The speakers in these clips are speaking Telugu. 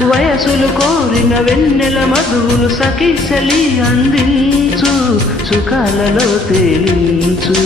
కలలు కోరిన వెన్నెల మధువులు సఖిసలి అందించు సుఖాలలో తేలించు.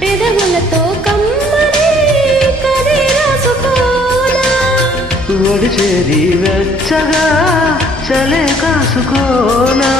పెదవులతో కమ్మని కది రాసుకోనా? ఒడి చేరి వెచ్చగా చలే కాసుకోనా?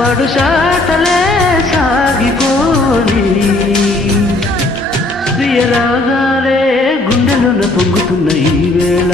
పడుసాటలే సాగిపోని. ప్రియరాగాలే గుండెలున్న పొంగుతున్న ఈ వేళ.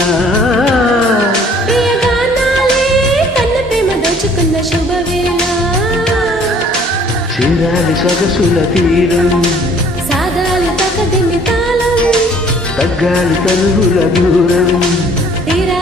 చేరాలి సొగసుల తీరం సాగాలి తకదిమి తాళం. తగ్గాలి తనువుల దూరం. ఓ